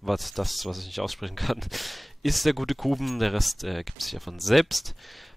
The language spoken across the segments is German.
was das, was ich nicht aussprechen kann, ist der gute Kuben. Der Rest äh, gibt sich ja von selbst.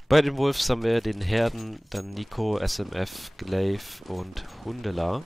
Bei den Wolves haben wir den Herden, dann Nico, SMF, Glaive und Hundela.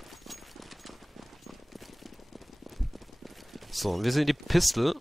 So, wir sehen die Pistol.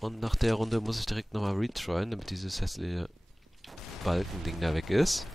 Und nach der Runde muss ich direkt nochmal retryen, damit dieses hässliche Balkending da weg ist.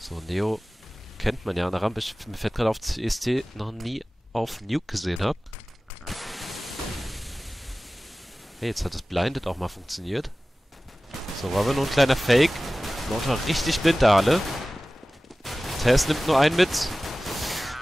So, Neo kennt man ja an der Rampe. Ich, mir fällt gerade auf, ich EST noch nie auf Nuke gesehen habe. Hey, jetzt hat das Blinded auch mal funktioniert. So, war aber nur ein kleiner Fake. Lauter richtig blind da alle. Tess nimmt nur einen mit.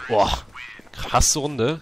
Boah, krasse Runde.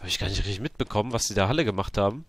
Habe ich gar nicht richtig mitbekommen, was die da Halle gemacht haben.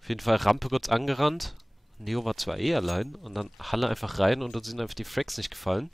Auf jeden Fall Rampe kurz angerannt. Neo war zwar eh allein und dann Halle einfach rein und dann sind einfach die Frags nicht gefallen.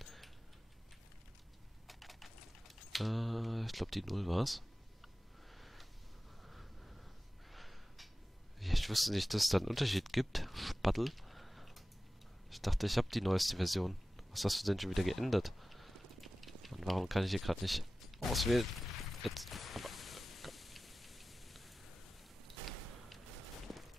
Äh, ich glaube die Null war's. Ja, ich wusste nicht, dass es da einen Unterschied gibt. Spattel. Ich dachte, ich habe die neueste Version. Was hast du denn schon wieder geändert? Und warum kann ich hier gerade nicht auswählen? Jetzt. Aber.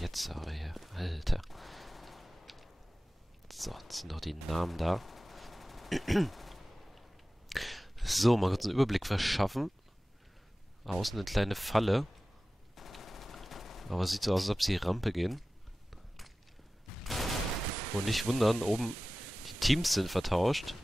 Jetzt aber hier. Alter. So, jetzt sind noch die Namen da. so, mal kurz einen Überblick verschaffen. Außen eine kleine Falle. Aber sieht so aus, als ob sie Rampe gehen. Und nicht wundern, oben die Teams sind vertauscht.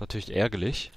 Natürlich ärgerlich.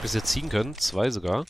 Track bis jetzt ziehen können, zwei sogar.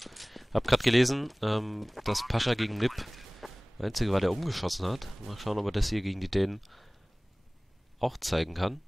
Hab gerade gelesen, ähm, dass Pascha gegen Nip der einzige war, der umgeschossen hat. Mal schauen, ob er das hier gegen die Dänen auch zeigen kann.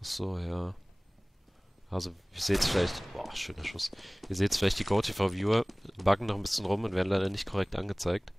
Achso, ja. Also, ihr seht vielleicht... Boah, schöner Schuss. Ihr seht vielleicht die GoTV-Viewer buggen noch ein bisschen rum und werden leider nicht korrekt angezeigt.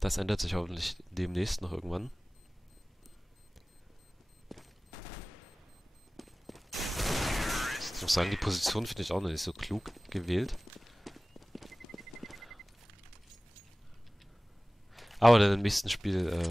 Das ändert sich hoffentlich demnächst noch irgendwann. Ich muss sagen, die Position finde ich auch noch nicht so klug gewählt. Aber dann im nächsten Spiel äh,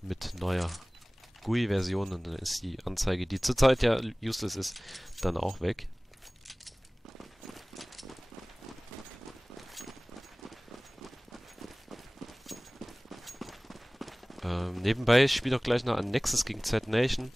mit neuer GUI-Version und dann ist die Anzeige, die zurzeit ja useless ist, dann auch weg. Ähm, nebenbei spielt auch gleich noch ein Nexus gegen Z-Nation.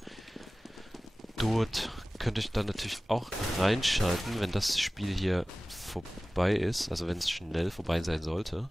Dort könnte ich dann natürlich auch reinschalten, wenn das Spiel hier vorbei ist. Also wenn es schnell vorbei sein sollte.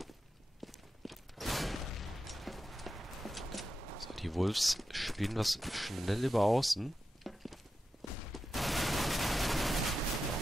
So, die Wolves spielen was schnell über außen.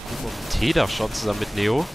Gucken wir Teda schon zusammen mit Neo.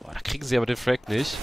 Boah, da kriegen sie aber den Frag nicht.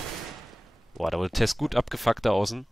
Boah, da wurde Test gut abgefuckt da außen.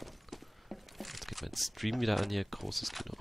Jetzt geht mein Stream wieder an hier. Großes Kino.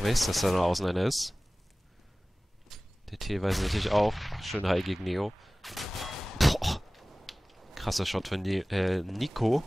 Du weißt, dass da noch außen einer ist. Der T weiß natürlich auch. Schön High gegen Neo. Boah. Krasser Shot von ne äh, Nico.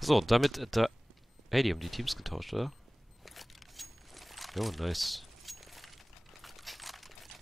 So, damit äh, da... Hey, die haben die Teams getauscht, oder? Jo, nice.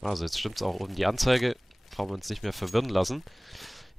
Also, jetzt stimmt's auch um die Anzeige. Brauchen wir uns nicht mehr verwirren lassen.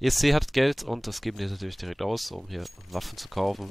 ESC hat Geld und das geben die natürlich direkt aus, um hier Waffen zu kaufen.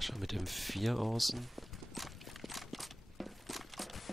Schon mit M4 außen.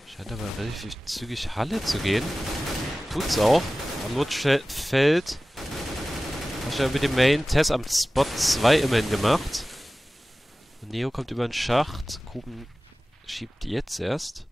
Scheint aber relativ zügig Halle zu gehen. Tut's auch. Lutsch fällt. Wahrscheinlich mit dem Main Test am Spot 2 immerhin gemacht. Neo kommt über den Schacht. Kuben Schiebt jetzt erst.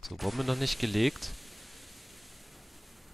So, Bombe noch nicht gelegt.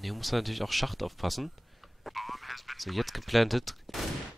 Ne, muss natürlich auch Schacht aufpassen. So, jetzt geplantet.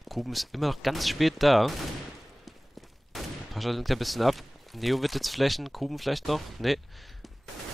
Kuben ist immer noch ganz spät da. Pascha lenkt ein bisschen ab. Neo wird jetzt flächen. Kuben vielleicht noch. Ne.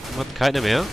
Kuben hat keine mehr.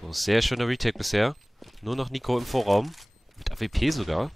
So, sehr schöner Retake bisher. Nur noch Nico im Vorraum. Mit AWP sogar.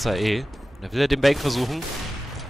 Krasser E. Da will er den Bank versuchen.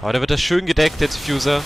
Aber da wird er schön gedeckt, der Diffuser.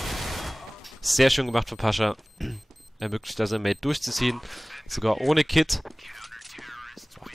Sehr schön gemacht von Pascha. Ermöglicht da sein Mate durchzuziehen. Sogar ohne Kit.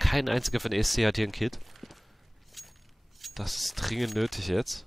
Kein einziger von ESC hat hier ein Kit. Das ist dringend nötig jetzt.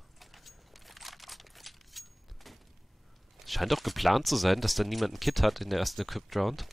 Scheint auch geplant zu sein, dass da niemand ein Kit hat in der ersten Equipped Round.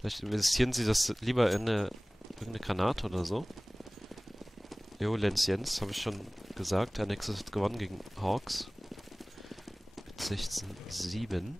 Vielleicht investieren sie das lieber in eine, irgendeine Granate oder so. Jo, Lenz Jens, habe ich schon gesagt. Der Nexus hat gewonnen gegen Hawks. Mit 16-7.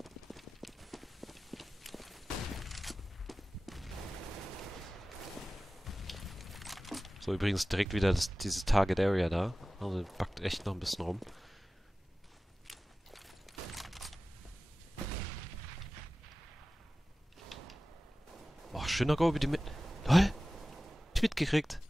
So, übrigens direkt wieder das, diese Target Area da. Also backt echt noch ein bisschen rum. Boah, schöner Go über die mit... LOL! Ich mitgekriegt.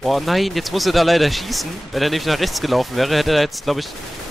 Boah, nein, jetzt muss er da leider schießen. Wenn er nämlich nach rechts gelaufen wäre, hätte er jetzt, glaube ich,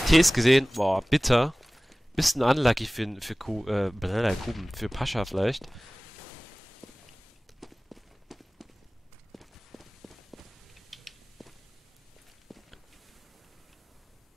Ts gesehen. Boah, bitter. Bisschen unlucky für, für Ku, äh, Kuben, für Pascha vielleicht.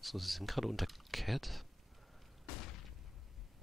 So, sie sind gerade unter Cat.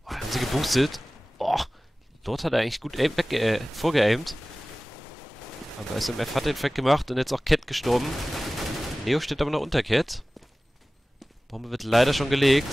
Oh, haben sie geboostet. Oh, dort hat er eigentlich gut aim weg, äh, vorgeaimt. Aber SMF hat den Effekt gemacht und jetzt auch Cat gestorben. Neo steht aber noch unter Cat. Bombe wird leider schon gelegt.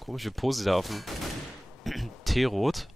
Komische Pose da auf dem T-Rot.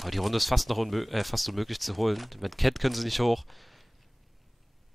Aber die Runde ist fast noch äh, fast unmöglich zu holen. Mit Cat können sie nicht hoch.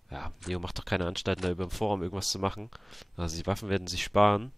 Ja, Neo macht doch keine Anstalten, da über dem Vorraum irgendwas zu machen. Also die Waffen werden sich sparen.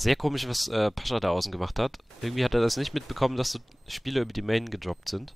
Sehr komisch, was äh, Pascha da außen gemacht hat. Irgendwie hat er das nicht mitbekommen, dass so Spiele über die Main gedroppt sind.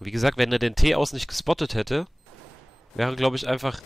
Und wie gesagt, wenn er den T aus nicht gespottet hätte, wäre, glaube ich, einfach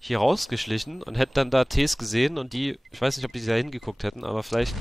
hier rausgeschlichen und hätte dann da Ts gesehen und die, ich weiß nicht, ob die da hingeguckt hätten, aber vielleicht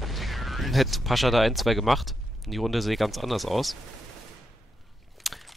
hätte Pascha da ein, zwei gemacht. Die Runde sieht ganz anders aus.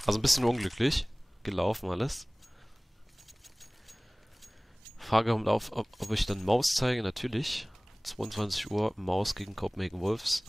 Also ein bisschen unglücklich gelaufen alles. Frage kommt auf, ob, ob ich dann Maus zeige. Natürlich. 22 Uhr Maus gegen Copenhagen Wolves.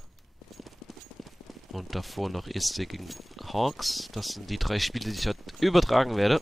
Und davor noch ESC gegen Hawks. Das sind die drei Spiele, die ich halt übertragen werde.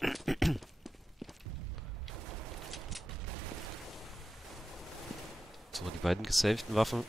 beiden gesavten Waffen.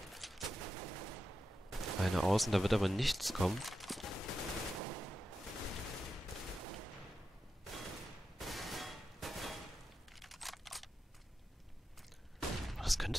Eine außen, da wird aber nichts kommen.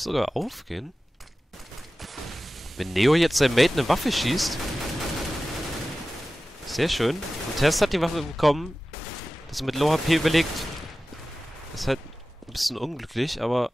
Könnte sogar aufgehen. Wenn Neo jetzt sein Mate eine Waffe schießt. Sehr schön. Und Test hat die Waffe bekommen. Das mit Low HP überlegt. Ist halt ein bisschen unglücklich, aber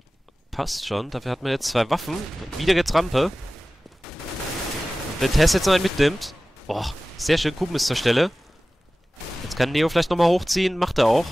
passt schon. Dafür hat man jetzt zwei Waffen. Wieder geht's Rampe. Und wenn Tess jetzt noch einen mitnimmt. Boah, sehr schön. Kuben ist zur Stelle. Jetzt kann Neo vielleicht nochmal hochziehen. Macht er auch.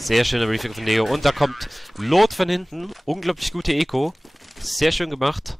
Sehr schöner Reflect von Neo. Und da kommt Lot von hinten. Unglaublich gute Eco. Sehr schön gemacht.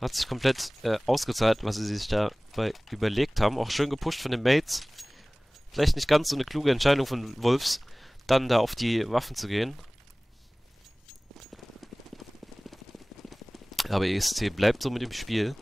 Hat sich komplett äh, ausgezahlt, was sie sich dabei überlegt haben. Auch schön gepusht von den Mates. Vielleicht nicht ganz so eine kluge Entscheidung von Wolves, dann da auf die Waffen zu gehen. Aber ESC bleibt so mit dem Spiel.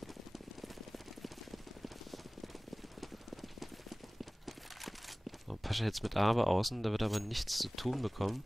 Pascha jetzt mit Aber außen, da wird aber nichts zu tun bekommen.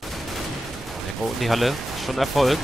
Der Go in die Halle, schon erfolgt.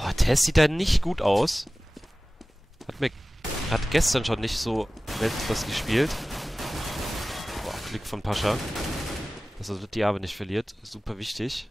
Oh, Tess sieht da nicht gut aus. Hat mir hat gestern schon nicht so Weltklasse gespielt. Boah, Klick von Pascha. Dass er die Diabe nicht verliert. Super wichtig.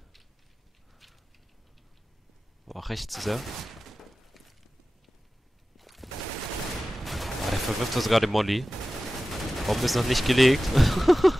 Auch rechts ist er. Oh, der verwirft sogar den Molly. Warum ist noch nicht gelegt?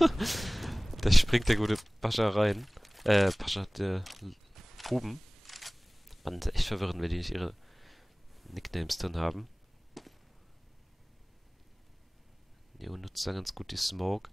da springt der gute Pascha rein. Äh, Pascha, der Huben. Man, ist echt verwirrend, wenn die nicht ihre Nicknames drin haben. Neo nutzt da ganz gut die Smoke.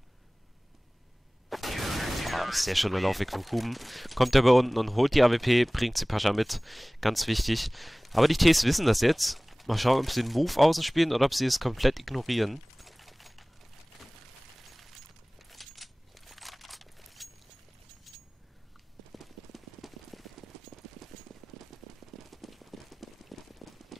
Ah, sehr schöner Laufweg von Kuben. Kommt er bei unten und holt die AWP, bringt sie Pascha mit. Ganz wichtig. Aber die Ts wissen das jetzt. Mal schauen, ob sie den Move außen spielen oder ob sie es komplett ignorieren.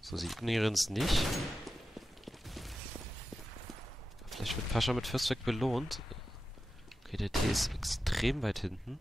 So, sie ignorieren es nicht. Vielleicht wird Pascha mit First Track belohnt. Okay, der T ist extrem weit hinten.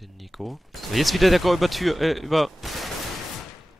Den Nico. So, jetzt wieder der Go über Tür, äh, über...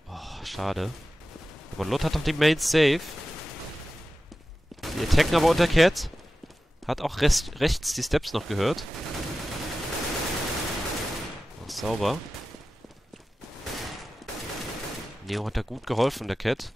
Oh, schade. Aber Lot hat doch die Main safe. Die attacken aber unter Cat. Hat auch rechts die Steps noch gehört. Oh, sauber. Neo hat da gut geholfen, der Cat.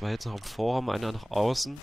Zwei jetzt noch am Vorraum, einer nach außen.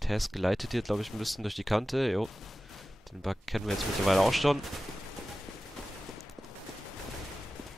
Tess geleitet hier, glaube ich, ein bisschen durch die Kante. Jo. Den Bug kennen wir jetzt mittlerweile auch schon.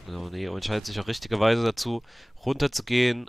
So, Neo entscheidet sich auch richtigerweise dazu, runterzugehen.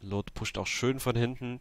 Lot pusht auch schön von hinten.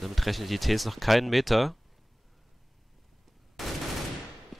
Damit rechnet die Ts noch keinen Meter.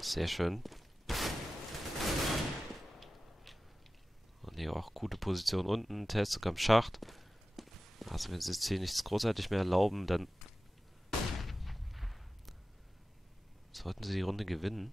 Sehr schön. Ne, auch gute Position unten. Test sogar im Schacht. Also wenn sie jetzt hier nichts großartig mehr erlauben, dann sollten sie die Runde gewinnen.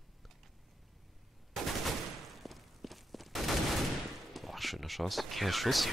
Boah, schöner Schuss. Äh, Schuss.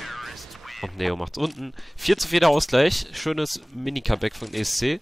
Und Neo macht's unten. 4 zu 4 der Ausgleich. Schönes Mini-Comeback von ESC.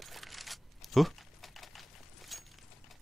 Huh.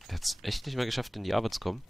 Er hat's echt nicht mehr geschafft, in die Arbeit zu kommen.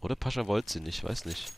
Oder Pascha wollte sie nicht, weiß nicht.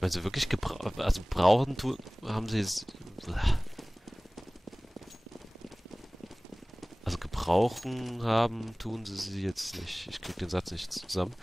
Ich meine, so wirklich gebra also brauchen tun, haben sie es... Also gebrauchen haben, tun sie sie jetzt nicht. Ich krieg den Satz nicht zusammen.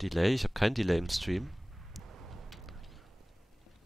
Delay, ich habe kein Delay im Stream.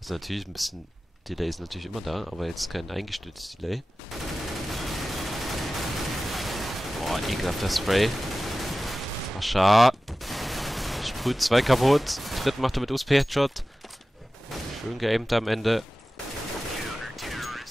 Also natürlich ein bisschen Delay ist natürlich immer da, aber jetzt kein eingestelltes Delay. Boah, ekelhafter Spray. Pascha. Sprüht zwei kaputt. Dritt macht er mit USP-Headshot. Schön geaimt am Ende.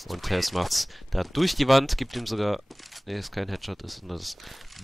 Und Tess macht's da durch die Wand, gibt ihm sogar... Ne, ist kein Headshot, ist nur das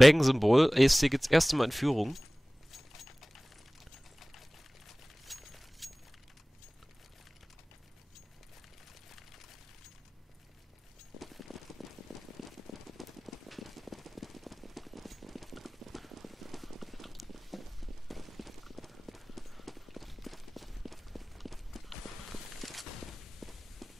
Bang-Symbol. ASC geht's erste Mal in Führung.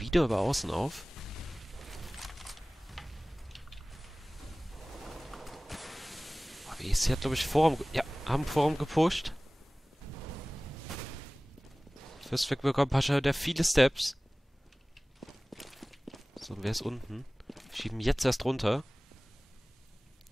Wieder über außen auf. Ist hat, glaube ich, Forum... Ja, haben Forum gepusht. Fürs wegbekommen Pascha der viele Steps. So, wer ist unten? Schieben jetzt erst runter.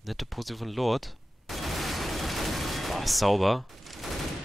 Nette Pose von Lord. Boah, sauber.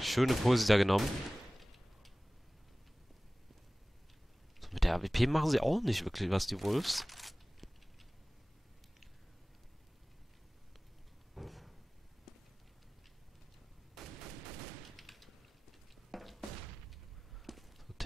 Schöne Pose da genommen. Der AWP machen sie auch nicht wirklich was, die Wolves.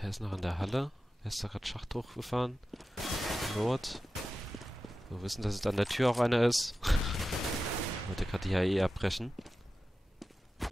Der ist noch in der Halle. Er ist da gerade Schacht hochgefahren. Nord. Wir wissen, dass es an der Tür auch einer ist. Wollte gerade die HE abbrechen. Der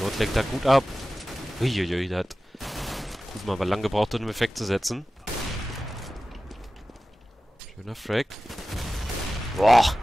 Nord lenkt da gut ab. Uiuiui, der hat Mal aber lang gebraucht, um den Effekt zu setzen. Schöner Frag. Boah!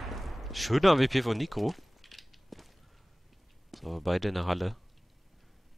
Schöner AWP von Nico. So, beide in der Halle.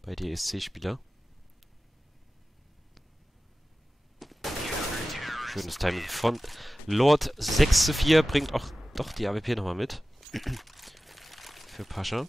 Beide ESC-Spieler. Schönes Timing von Lord 6 zu 4. Bringt auch doch die AWP nochmal mit. Für Pascha.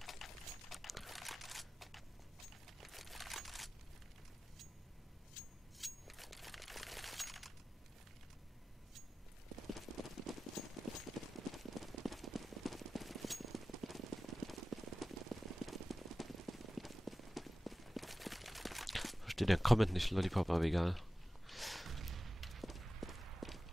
Der Comment nicht, Lollipop, aber egal.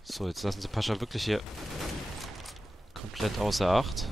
So, jetzt lassen sie Pascha wirklich hier komplett außer Acht.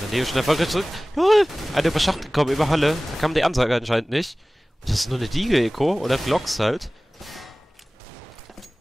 Der Neo schon erfolgreich zurück. Lol! Einer über Schacht gekommen, über Halle. Da kam die Ansage anscheinend nicht. Das ist nur eine Diege-Eco oder Glocks halt.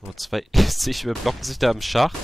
Oh, zwei sich blocken sich da im Schacht.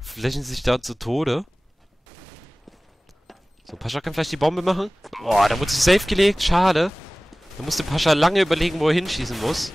Flächen sich da zu Tode. So, Pascha kann vielleicht die Bombe machen. Boah, da wurde sich safe gelegt. Schade. Da musste Pascha lange überlegen, wo er hinschießen muss.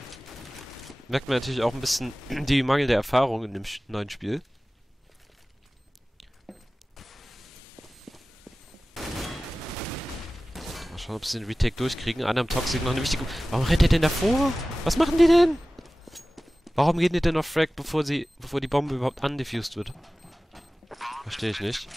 Merkt man natürlich auch ein bisschen die mangelnde Erfahrung in dem neuen Spiel. Mal schauen, ob sie den Retake durchkriegen. Einer am Toxic noch eine wichtige... Warum rennt der denn davor? Was machen die denn? Warum gehen die denn auf Frag, bevor sie, bevor die Bombe überhaupt undefused wird? Verstehe ich nicht.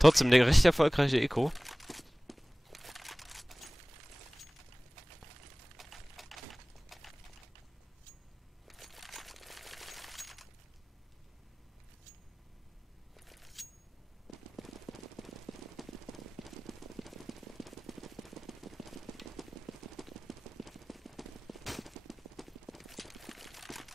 Trotzdem, eine recht erfolgreiche Eco.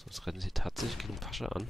So, jetzt rennen sie tatsächlich gegen Pascha an.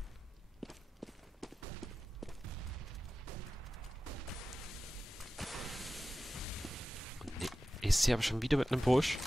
Ist sie aber schon wieder mit einem Busch.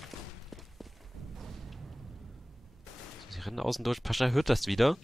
So, sie rennen außen durch. Pascha hört das wieder.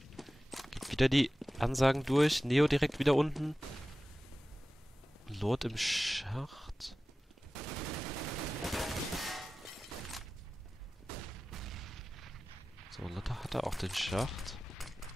Geht wieder die Ansagen durch. Neo direkt wieder unten. Lord im Schacht. So, Lotte hat er auch den Schacht.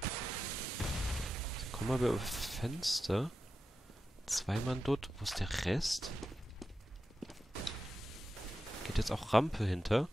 So, kommen wir über Fenster. Zwei Mann dort. Wo ist der Rest? Geht jetzt auch Rampe hinter.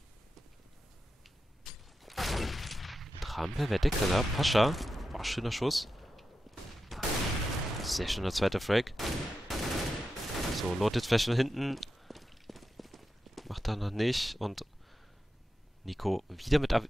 Und Rampe? Wer deckt da? Pascha. Oh, schöner Schuss. Sehr schöner zweiter Frag. So, Lot jetzt vielleicht von hinten. Macht er noch nicht. Und Nico wieder mit AWP.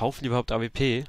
Kaufen die überhaupt AWP?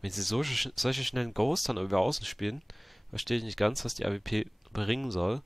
Wenn sie so, solche schnellen Ghosts dann über außen spielen, verstehe ich nicht ganz, was die AWP bringen soll.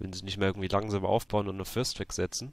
Wenn sie nicht mehr irgendwie langsam aufbauen und eine First wegsetzen.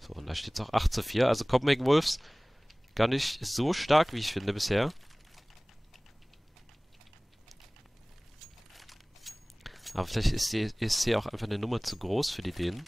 So, und da steht es auch 8 zu 4. Also Copenhagen Wolves gar nicht so stark, wie ich finde, bisher. Aber vielleicht ist die ESC auch einfach eine Nummer zu groß für die Dänen.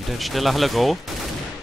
Wieder ein schneller Halle-Go.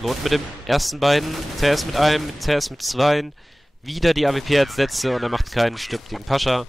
Lot mit dem ersten beiden, TS mit einem, TS mit zweien. Wieder die AWP als letzte und er macht keinen, stirbt gegen Pascha.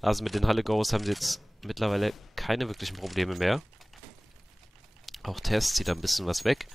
Also mit den Halle-Goes haben sie jetzt mittlerweile keine wirklichen Probleme mehr. Auch Test zieht da ein bisschen was weg.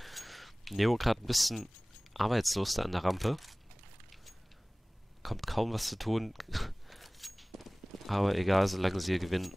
Neo gerade ein bisschen arbeitslos da an der Rampe. Kommt kaum was zu tun. Aber egal, solange sie hier gewinnen,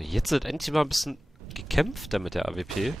Jetzt wird endlich mal ein bisschen gekämpft mit der AWP.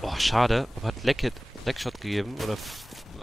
Boah, schade. Aber hat Leck Leckshot gegeben oder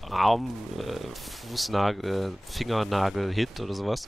Arm, äh, Fußnagel, äh, Fingernagel-Hit oder sowas.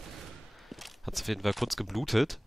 Hat auf jeden Fall kurz geblutet.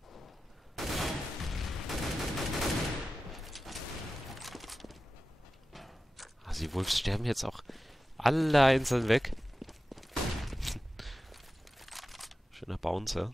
Also die Wolves sterben jetzt auch alle einzeln weg. Schöner Bouncer.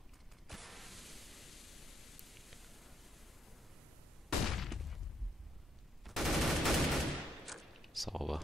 Sauber.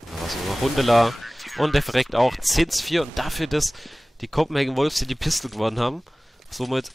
Da war noch Hundela. Und der verreckt auch 10 zu 4. Und dafür, dass die Copenhagen Wolves hier die Pistol gewonnen haben. Somit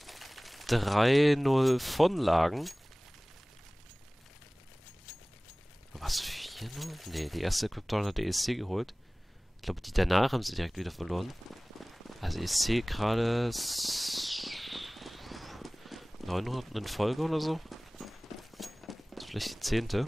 3-0 von lagen. Was? 4-0? Ne, die erste Krypton hat der ESC geholt. glaube, die danach haben sie direkt wieder verloren. Also ich sehe gerade 900 in Folge oder so. Das ist vielleicht die zehnte.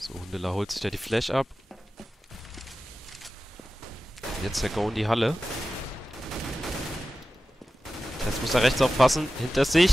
So, Hundela holt sich da die Flash ab. Jetzt der Go in die Halle. Jetzt muss er rechts aufpassen. Hinter sich.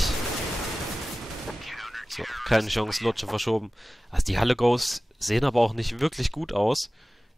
So, keine Chance. Lotsche verschoben. Also die Halle Goes sehen aber auch nicht wirklich gut aus.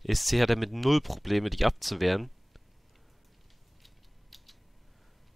ESC hat damit null Probleme, die abzuwehren.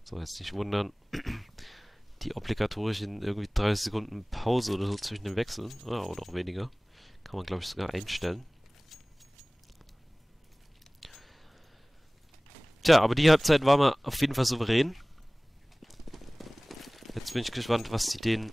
So, jetzt nicht wundern. Die obligatorischen irgendwie 30 Sekunden Pause oder so zwischen den Wechseln. Ah, oder auch weniger. Kann man, glaube ich, sogar einstellen. Tja, aber die Halbzeit war mal auf jeden Fall souverän. Jetzt bin ich gespannt, was die denen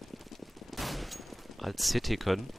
als City können.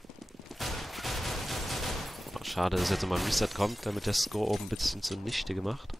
Oh, schade, dass jetzt nochmal ein Reset kommt, damit der Score oben ein bisschen zunichte gemacht.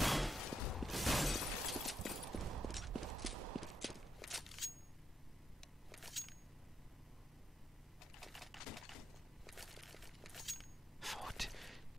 Oh, die,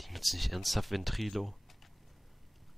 die nutzen nicht ernsthaft Ventrilo.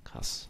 Krass.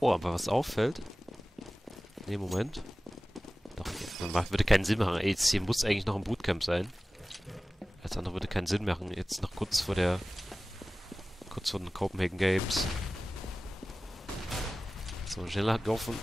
Oh, aber was auffällt, Ne, Moment. Doch, dann würde keinen Sinn machen. Jetzt hier muss eigentlich noch ein Bootcamp sein. Als andere würde keinen Sinn machen. Jetzt noch kurz vor der... Kurz vor den Copenhagen Games. So, schneller laufen.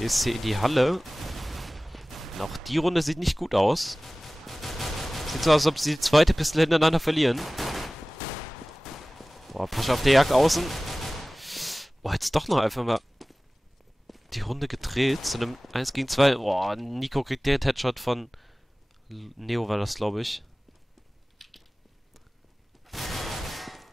Ist hier in die Halle. Und auch die Runde sieht nicht gut aus. Sieht so aus, als ob sie die zweite Pistole hintereinander verlieren. Boah, Pascha auf der Jagd außen. Boah, jetzt doch noch einfach mal die Runde gedreht zu einem 1 gegen 2. Boah, Nico kriegt den Headshot von Neo war das, glaube ich.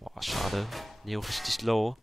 Boah, schade. Neo richtig low.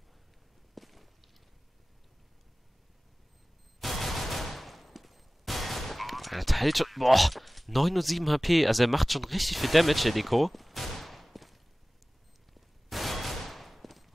Er teilt schon... Boah, 9 und 7 HP. Also er macht schon richtig viel Damage, der Nico.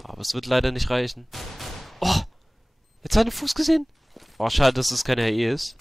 Aber es wird leider nicht reichen. Oh! Jetzt hat er Fuß gesehen. Oh, schade, dass es keine HE ist.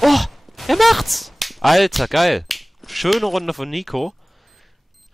Oh, er macht's! Alter, geil. Schöne Runde von Nico.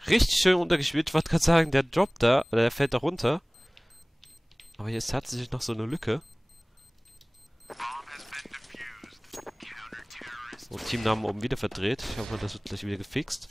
Richtig schön runtergespielt. Ich wollte gerade sagen, der droppt da, oder der fällt da runter. Aber jetzt hat sich noch so eine Lücke. So, Teamnamen oben wieder verdreht. Ich hoffe, das wird gleich wieder gefixt.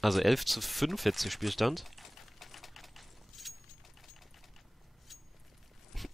Also 11 zu 5 jetzt der Spielstand.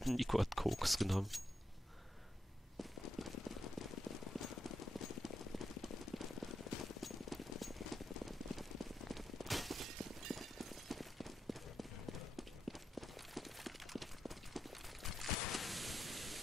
Nico hat Koks genommen.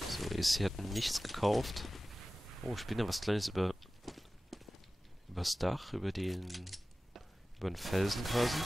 So, hier hat nichts gekauft. Oh, ich bin ja was Kleines über übers Dach, über den über den Felsen quasi.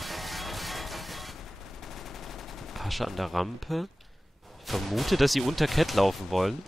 Pascha an der Rampe vermute, dass sie unter Cat laufen wollen.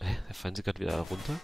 Hä? Da fallen sie gerade wieder runter?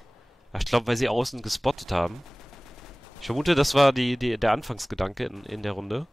Ach, ich glaube, weil sie außen gespottet haben. Ich vermute, das war die, die, der Anfangsgedanke in, in der Runde.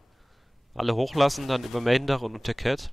Alle hochlassen, dann über Maindach und unter Cat.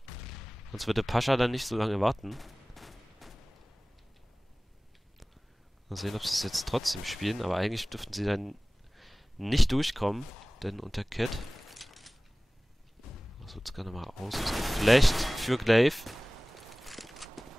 Sonst würde Pascha dann nicht so lange warten. Mal sehen, ob sie es jetzt trotzdem spielen. Aber eigentlich dürften sie dann nicht durchkommen. Denn unter Cat so, jetzt gerne mal aus. Geflecht für Glaive.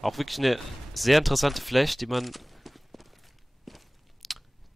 Auch wirklich eine sehr interessante Flash, die man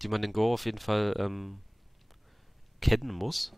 die man den Go auf jeden Fall ähm, kennen muss.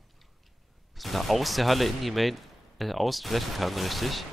Dass man da aus der Halle in die Main äh, ausflächen kann, richtig.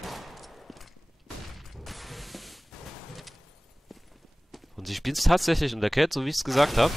Und sie spielt es tatsächlich unter Cat, so wie ich es gesagt habe.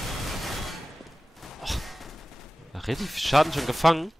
Relativ Schaden schon gefangen.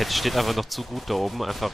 Kette steht einfach noch zu gut da oben. Einfach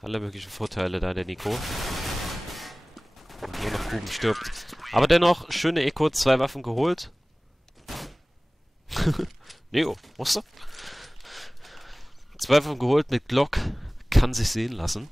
alle möglichen Vorteile da, der Nico. Und nur noch Kuben stirbt. Aber dennoch, schöne Eco, zwei Waffen geholt. Neo, musst du? Zwei Waffen geholt mit Glock. Kann sich sehen lassen.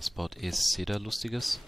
Was baut Da Lustiges?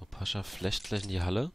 Oh, Pascha flecht gleich in die Halle.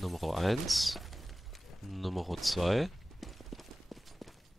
Nummer 1. Nummer 2.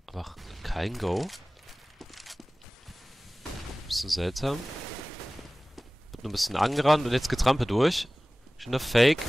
Aber kein Go. Bisschen seltsam. Wird nur ein bisschen angerannt und jetzt geht's Rampe durch. Schöner Fake.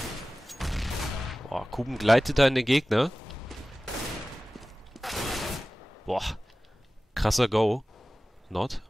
Boah, Kuben gleitet da in den Gegner. Boah. Krasser Go. Not.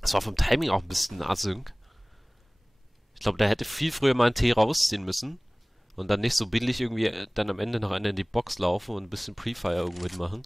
Das war vom Timing auch ein bisschen async. Ich glaube, da hätte viel früher mal ein T rausziehen müssen. Und dann nicht so billig irgendwie äh, dann am Ende noch einer in die Box laufen und ein bisschen Pre-Fire irgendwo machen.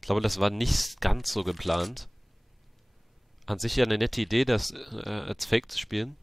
Ich glaube, das war nicht ganz so geplant. An sich ja eine nette Idee, das äh, als Fake zu spielen.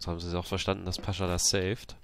Jetzt haben sie es auch verstanden, dass Pascha das saved.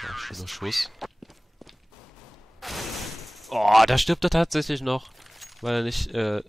Ja, schöner Schuss. Oh, da stirbt er tatsächlich noch, weil er nicht äh,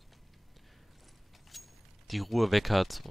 die Ruhe weg hat.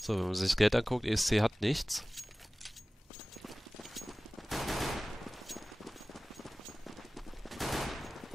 So, wenn man sich das Geld anguckt, ESC hat nichts.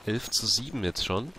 11 zu 7 jetzt schon.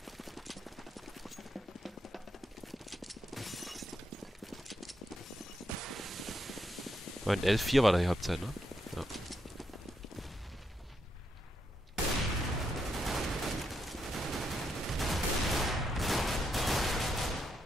Mein 11-4 war da die Halbzeit, ne? Ja.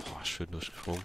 Boah, schön durchgesprungen.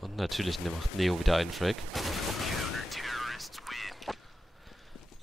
Und natürlich macht Neo wieder einen Frag.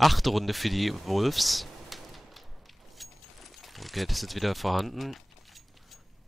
Achte Runde für die Wolves. Okay, das ist jetzt wieder vorhanden.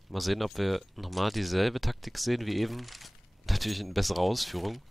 Mal sehen, ob wir nochmal dieselbe Taktik sehen wie eben. Natürlich in besserer Ausführung.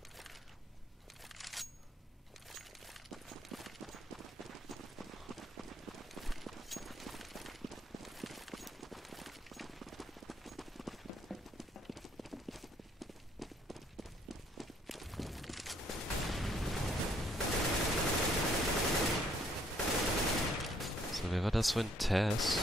wer war das für ein Tess?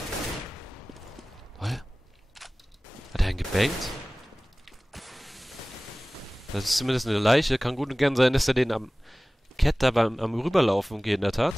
Was? Hat er einen gebankt? Das ist zumindest eine Leiche. Kann gut und gern sein, dass er den am Cat da beim am Rüberlaufen gehindert hat.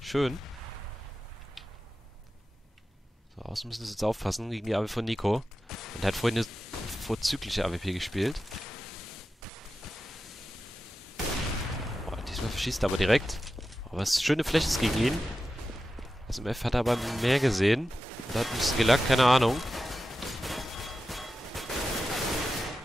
Schön. So, außen müssen wir jetzt aufpassen gegen die AWP von Nico. Und er hat vorhin eine vorzügliche AWP gespielt. Boah, diesmal verschießt er aber direkt. Aber es ist schöne Fläche gegen ihn. SMF hat aber mehr gesehen. Oder hat ein bisschen gelackt, keine Ahnung.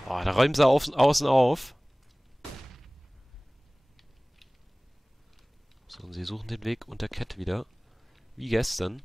Boah, da räumen sie auf, außen auf. So, und sie suchen den Weg unter Cat wieder. Wie gestern.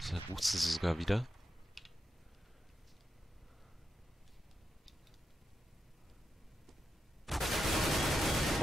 So, bucht sie sogar wieder.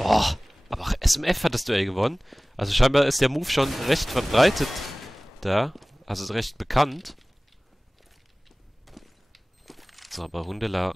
Boah, aber SMF hat das Duell gewonnen. Also scheinbar ist der Move schon recht verbreitet da. Also recht bekannt. So, aber Hundela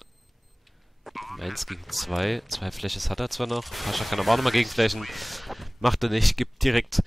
1 gegen 2. Zwei Fläches hat er zwar noch. Pascha kann aber auch nochmal gegenflächen. Macht er nicht. Gibt direkt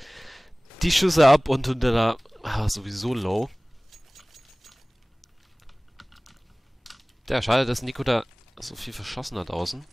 die Schüsse ab und Hundela ah, sowieso low. Ja, schade, dass Nico da so viel verschossen hat außen.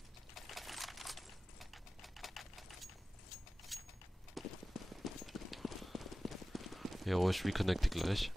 Jo, ich reconnecte gleich.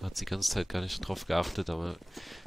Hat die ganze Zeit gar nicht drauf geachtet, aber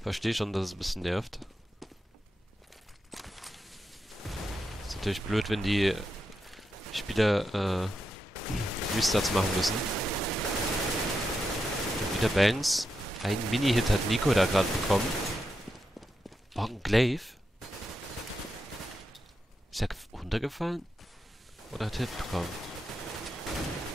verstehe schon, dass es ein bisschen nervt. Ist natürlich blöd, wenn die Spieler äh, Restarts machen müssen. Und wieder Banks. Ein Mini-Hit hat Nico da gerade bekommen. Oh, ein Glaive. Ist er runtergefallen? Oder hat er Hit bekommen?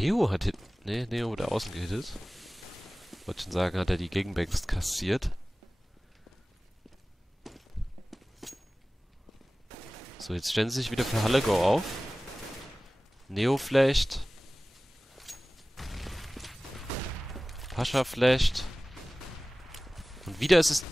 Neo hat hit... Ne, Neo wurde außen gehittet. Wollte schon sagen, hat er die Gegenbanks kassiert. So, jetzt stellen sie sich wieder für Halle Go auf. Neo flasht. Pascha flasht. Und wieder ist es...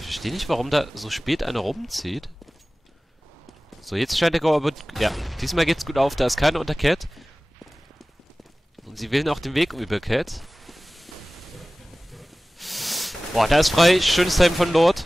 Ich verstehe nicht, warum da so spät einer rumzieht. So, jetzt scheint der Go aber... Ja, diesmal geht's gut auf. Da ist keiner unter Cat. Und sie wählen auch den Weg über Cat. Boah, da ist frei. Schönes Time von Lord.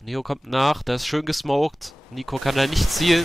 Neo kommt nach. Da ist schön gesmoked. Nico kann da nicht zielen.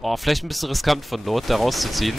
Oh, vielleicht ein bisschen riskant von Lord, da rauszuziehen.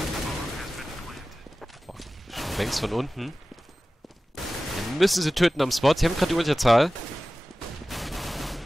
Banks von unten. Den müssen sie töten am Spot. Sie haben gerade die Unterzahl.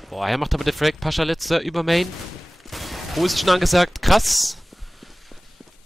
Boah, er macht aber den Frag. Pascha letzter über Main. Position angesagt. Krass.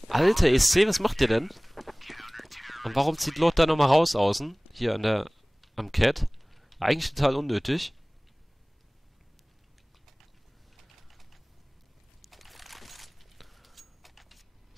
Alter ESC, was macht ihr denn? Und warum zieht Lord da nochmal raus außen? Hier an der... am Cat. Eigentlich total unnötig.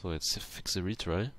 So, jetzt fixe Retry.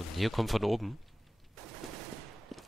So, Neo kommt von oben.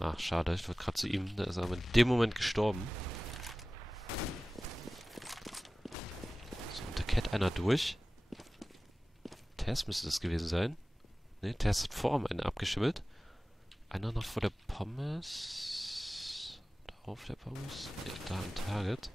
Ach, schade. Ich wollte gerade zu ihm. Da ist er aber in dem Moment gestorben. So, unter Cat einer durch. Tess müsste das gewesen sein. Ne, Tess hat vor einen abgeschimmelt. Einer noch vor der Pommes. Oder auf der Pommes. Ne, da am Target.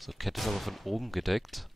So, Cat ist aber von oben gedeckt.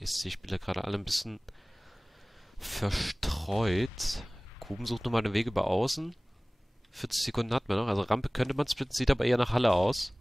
Ist die Spieler gerade alle ein bisschen verstreut. Kuben sucht nochmal den Weg über außen. 40 Sekunden hat man noch. Also Rampe könnte man splitten, sieht aber eher nach Halle aus.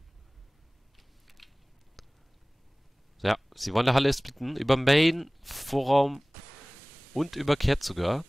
Ja, sie wollen der Halle splitten. Über Main, Vorraum und über Kehrt sogar.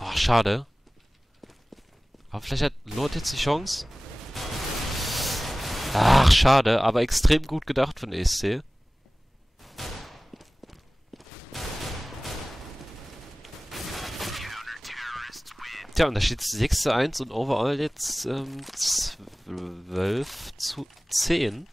Ach, schade. Aber vielleicht hat Lord jetzt die Chance. Ach, schade. Aber extrem gut gedacht von ESC. Tja, und da steht 6 zu 1 und overall jetzt ähm, 12 zu 10.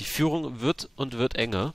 Die Führung wird und wird enger.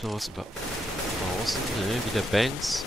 So, diesmal was über außen. Ne, wieder Banks.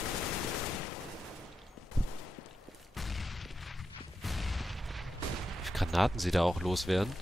Wie viele Granaten sie da auch loswerden.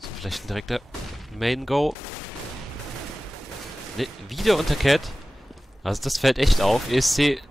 So, vielleicht ein direkter Main Go. Ne, wieder unter Cat. Also das fällt echt auf. ESC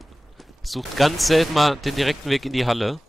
sucht ganz selten mal den direkten Weg in die Halle.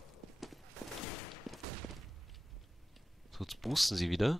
So, jetzt boosten sie wieder.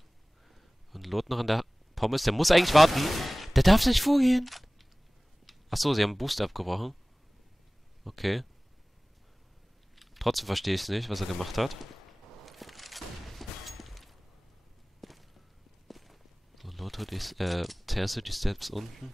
Und Lot noch an der Pommes. Der muss eigentlich warten. Der darf nicht vorgehen. Achso, sie haben einen Boost abgebrochen. Okay. Trotzdem verstehe ich es nicht, was er gemacht hat. So, Lot hat die, äh, Terse die Steps unten.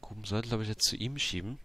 Kuben sollte, glaube ich, jetzt zu ihm schieben.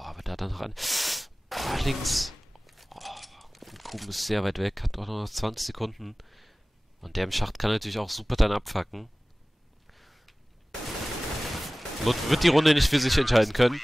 Oh, aber da dann noch an... Oh, links. Oh, Kuben ist sehr weit weg, hat auch noch 20 Sekunden. Und der im Schacht kann natürlich auch super dann abfacken. Lot wird die Runde nicht für sich entscheiden können.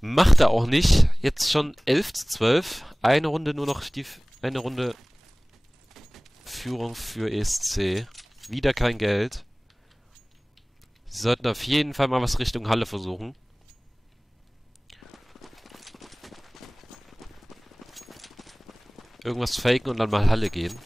Macht er auch nicht. Jetzt schon 11 zu 12. Eine Runde nur noch die... Eine Runde Führung für ESC. Wieder kein Geld. Sie sollten auf jeden Fall mal was Richtung Halle versuchen. Irgendwas faken und dann mal Halle gehen.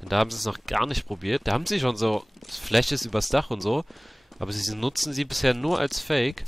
Denn da haben sie es noch gar nicht probiert. Da haben sie schon so Flashes übers Dach und so. Aber sie nutzen sie bisher nur als Fake.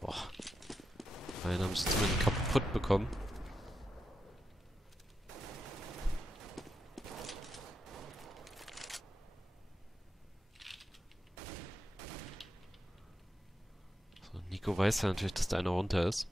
Boah. Einen haben sie zumindest kaputt bekommen. Ja natürlich, dass da einer runter ist.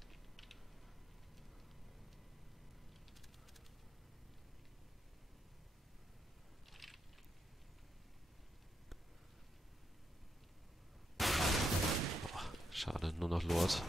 schade, nur noch Lord.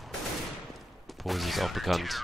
Posi ist auch bekannt.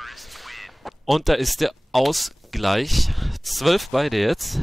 Und da ist der Ausgleich. Zwölf beide jetzt.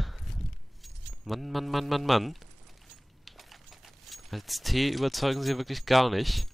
Mann, Mann, Mann, Mann, Mann. Als T überzeugen sie wirklich gar nicht.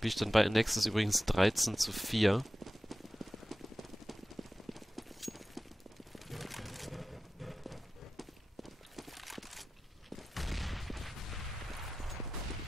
Spielstand bei Nexus übrigens 13 zu 4.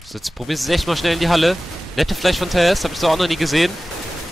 So, jetzt probierst du es echt mal schnell in die Halle. Nette Fleisch von Tess, hab ich so auch noch nie gesehen.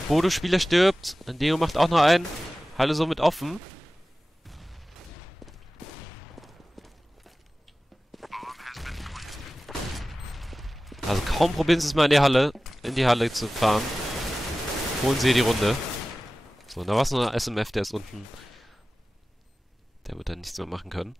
Bodo-Spieler stirbt. Deo macht auch noch einen. Halle somit offen. Also kaum probieren sie es mal in die Halle in die Halle zu fahren. Holen sie die Runde. So, da war es nur ein SMF, der ist unten. Der wird dann nichts mehr machen können.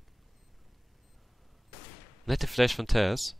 Nette Flash von Taz.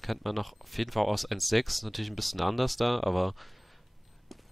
Kennt man noch auf jeden Fall aus 1.6. Natürlich ein bisschen anders da, aber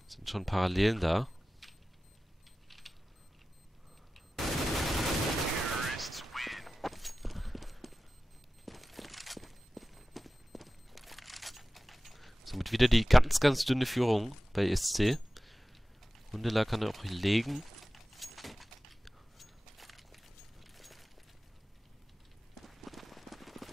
sind schon Parallelen da. Somit wieder die ganz, ganz dünne Führung bei ESC. Hundela kann er auch legen.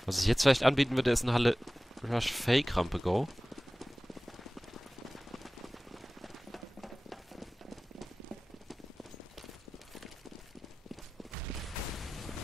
Was ich jetzt vielleicht anbieten würde, ist eine Halle Rush Fake Rampe Go.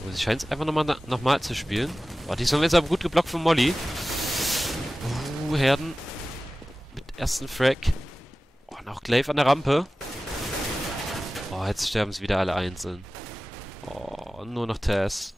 Aber sie scheint es einfach nochmal noch mal zu spielen. Oh, die sind jetzt aber gut geblockt von Molly. Uh, Herden ersten Frag. Oh, noch Glaive an der Rampe. Oh, jetzt sterben sie wieder alle einzeln. Oh, nur noch Tess.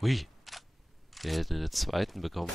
Hui. Wer hätte den zweiten bekommen?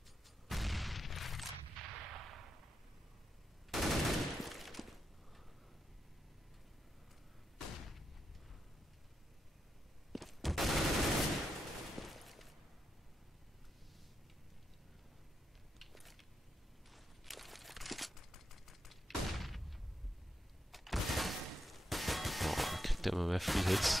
der immer mehr Free Hits.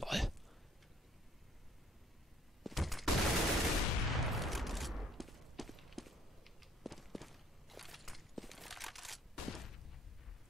Lol.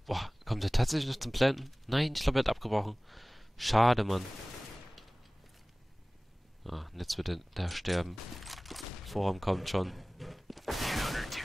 Boah, tatsächlich noch zum Planten? Nein, ich glaube, er hat abgebrochen. Schade, Mann. Ah, jetzt wird er da sterben. Vorraum kommt schon.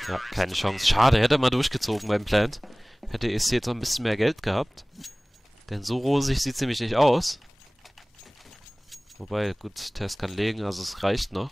Ja, keine Chance. Schade, hätte er mal durchgezogen beim Plant. Hätte ESC jetzt noch ein bisschen mehr Geld gehabt. Denn so rosig sieht es nämlich nicht aus. Wobei, gut, Test kann legen, also es reicht noch.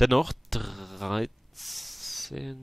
Dennoch 13...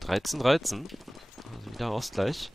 13, 13. Also wieder Ausgleich.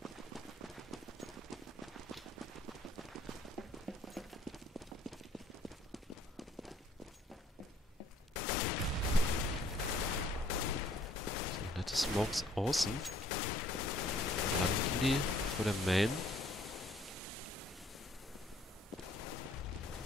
So, nette Smokes außen die vor der Main.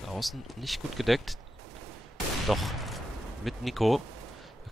Außen nicht gut gedeckt. Doch. Mit Nico.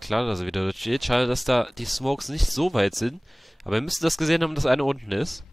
Klar, dass er wieder durchgeht. Schade, dass da die Smokes nicht so weit sind. Aber wir müssen das gesehen haben, dass eine unten ist.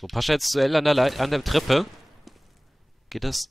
So, Pascha jetzt Duell an der, Le an der Treppe. Geht das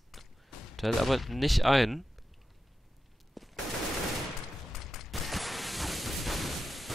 Teil aber nicht ein.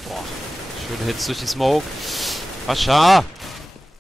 Boah. Schöne Hits durch die Smoke. Pascha!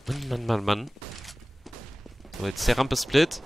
Mann, Mann, Mann, Mann. So, jetzt der Rampe-Split.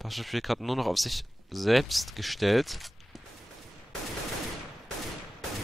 Pascha spielt gerade nur noch auf sich selbst gestellt.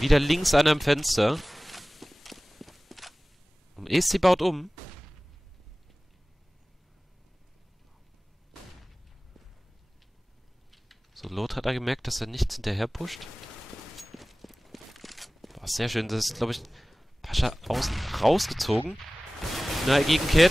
Wieder links einer im Fenster. Und ESC baut um. So, Lot hat er gemerkt, dass er nichts hinterher pusht. Boah, sehr schön. Das ist, glaube ich, Pascha außen rausgezogen. Na, gegen Cat.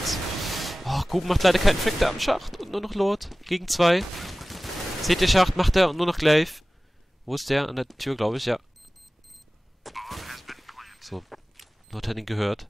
Oh, Kuben macht leider keinen da am Schacht. Und nur noch Lot. Gegen zwei. Seht ihr Schacht, macht er und nur noch Glaive. Wo ist der? An der Tür, glaube ich, ja. So. Lot hat ihn gehört.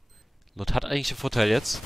Lot hat eigentlich einen Vorteil jetzt.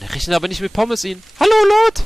Der rechnet aber nicht mit Pommes ihn. Hallo, Lot!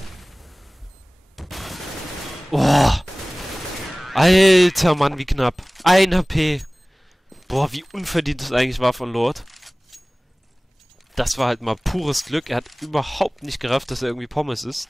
Boah. Alter Mann, wie knapp. Ein HP. Boah, wie unverdient das eigentlich war von Lord. Das war halt mal pures Glück. Er hat überhaupt nicht gerafft, dass er irgendwie Pommes ist.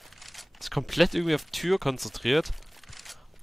Ist komplett irgendwie auf Tür konzentriert.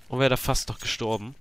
Und wäre da fast noch gestorben.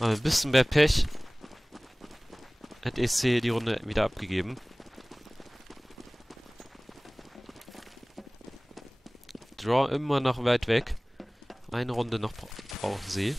Aber ein bisschen mehr Pech. Hat EC die Runde wieder abgegeben. Draw immer noch weit weg. Eine Runde noch brauchen sie.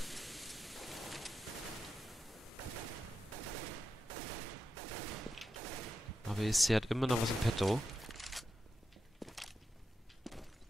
Aber EC hat immer noch was im Petto.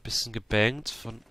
Bisschen gebankt von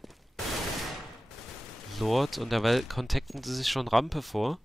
Lord und derweil kontakten sie sich schon Rampe vor.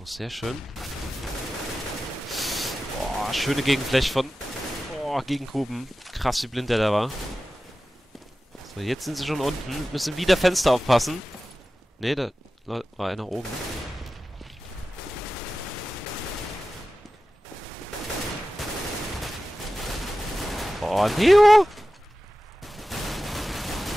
Oh, sehr schön. Boah, schöne Gegenfläche von... Boah, gegen. Krass, wie blind der da war. So, jetzt sind sie schon unten. Müssen wieder Fenster aufpassen. Ne, da war einer oben. Oh, Neo!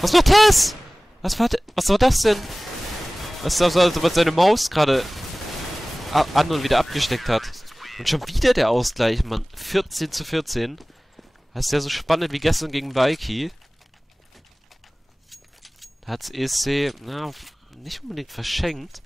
Was war das? Was war, was war das denn? Was ist das, ob seine Maus gerade an und wieder abgesteckt hat. Und schon wieder der Ausgleich, Mann. 14 zu 14. Das ist ja so spannend wie gestern gegen Vaiki. Da hat's ESC, na, nicht unbedingt verschenkt.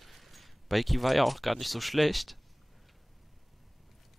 Vaiki war ja auch gar nicht so schlecht.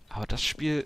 Aber das Spiel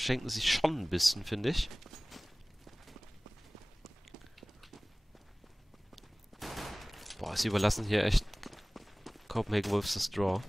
verschenken sie schon ein bisschen, finde ich. Boah, sie überlassen hier echt Copenhagen Wolves das Draw.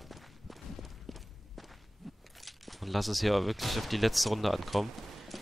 Und lass es hier wirklich auf die letzte Runde ankommen.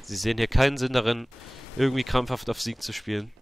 Sie sehen hier keinen Sinn darin, irgendwie krampfhaft auf Sieg zu spielen.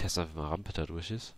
Test einfach mal Rampe da durch ist.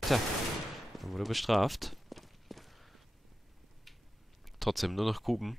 Tja, dann wurde bestraft. Trotzdem nur noch Kuben.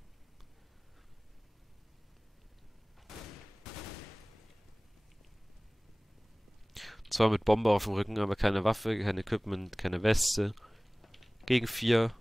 Zwar mit Bombe auf dem Rücken, aber keine Waffe, kein Equipment, keine Weste. Gegen vier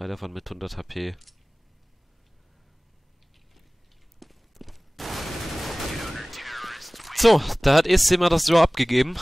Drei davon mit 100 HP. So, da hat ESC mal das Draw abgegeben.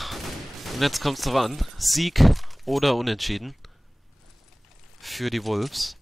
Und jetzt kommt es darauf an. Sieg oder Unentschieden. Für die Wolves.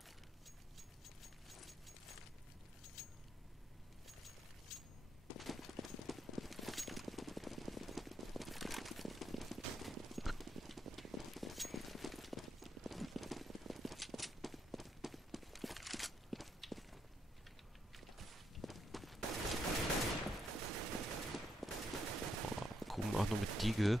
auch nur mit Diegel.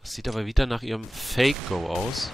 Das sieht aber wieder nach ihrem Fake-Go aus.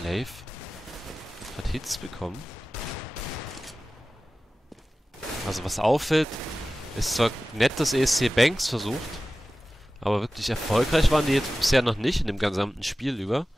Glaive hat Hits bekommen. Also was auffällt, ist zwar nett, dass ESC Banks versucht, aber wirklich erfolgreich waren die jetzt bisher noch nicht in dem gesamten Spiel über.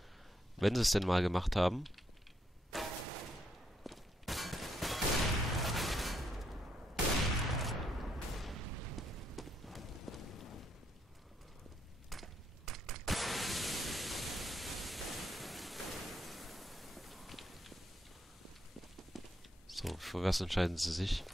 Wenn sie es denn mal gemacht haben. So, was entscheiden sie sich?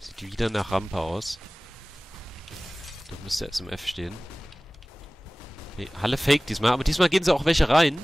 Sieht wieder nach Rampe aus. Da müsste SMF stehen. Nee, Halle fake diesmal, aber diesmal gehen sie auch welche rein.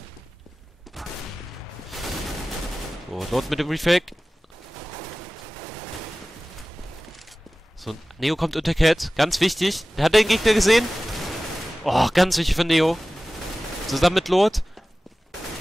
So, dort mit dem Refake. So, Neo kommt unter Cat. Ganz wichtig. Der hat den Gegner gesehen. Oh, ganz wichtig für Neo. Zusammen mit Lot.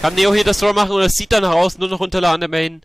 Kann Neo hier das Tor machen oder sieht danach aus, nur noch unter an der Main.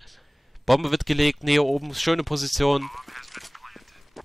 Bombe wird gelegt, Neo oben, schöne Position.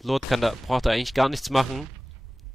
Lot kann da, braucht da eigentlich gar nichts machen.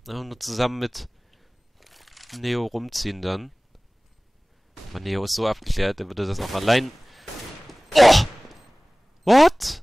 nur zusammen mit Neo rumziehen dann. Aber Neo ist so abgeklärt, der würde das auch allein... Oh! What?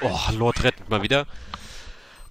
Oh, Lord rettet mal wieder.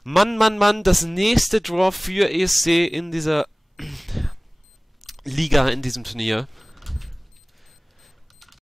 Mann, Mann, Mann, das nächste Draw für ESC in dieser Liga, in diesem Turnier.